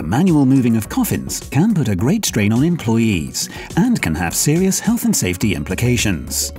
manual moving of coffins can put a great strain on employees and can have serious health and safety implications.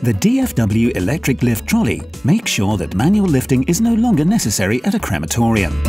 The DFW electric lift trolley makes sure that manual lifting is no longer necessary at a crematorium.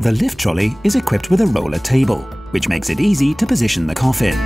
The lift trolley is equipped with a roller table, which makes it easy to position the coffin.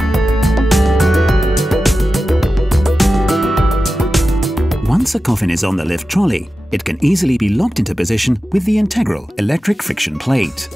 Once a coffin is on the lift trolley, it can easily be locked into position with the integral electric friction plate.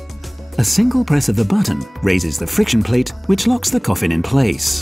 A single press of the button raises the friction plate which locks the coffin in place.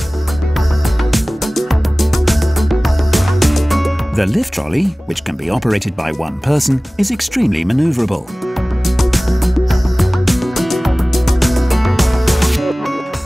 The lift trolley, which can be operated by one person, is extremely manoeuvrable.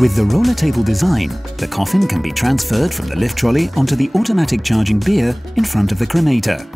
With the roller table design, the coffin can be transferred from the lift trolley onto the automatic charging bier in front of the cremator.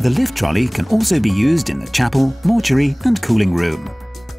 The lift trolley can also be used in the chapel, mortuary and cooling room.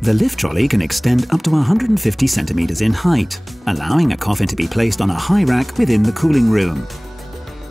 The lift trolley can extend up to 150 centimeters in height, allowing a coffin to be placed on a high rack within the cooling room.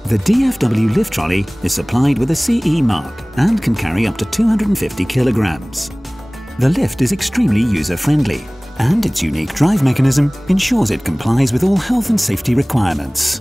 The DFW lift trolley is supplied with a CE mark and can carry up to 250 kilograms. The lift is extremely user-friendly and its unique drive mechanism ensures it complies with all health and safety requirements.